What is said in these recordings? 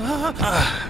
Ah!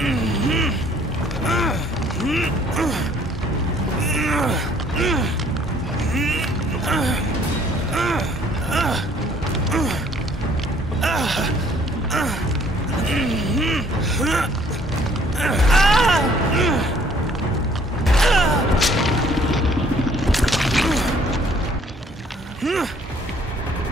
Ugh!